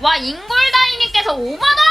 와 인골다이님께서 5만원!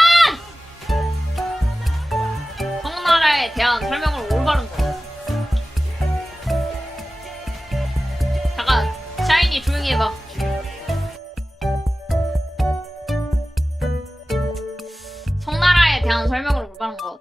성나라에 대한 설명을 올바른 거. 잠깐 샤이니 조용히 해봐. 성나라에 대한 설명을 올바른 것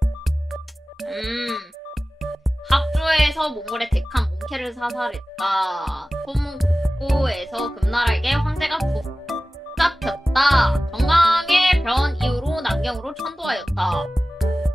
음... 합조에서 몽골의 대칸 몽케를 사살했다. 소문 고에서 금나라에게 황제가 부 잡혔다. 정강의 변 이후로 남경으로 천도하였다.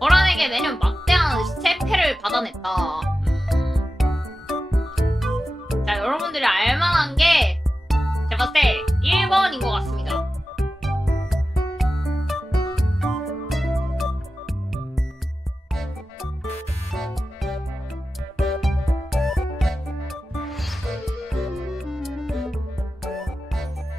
거란에게 매년 막대한 세패를 받아냈다.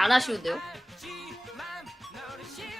안 아쉬운데요?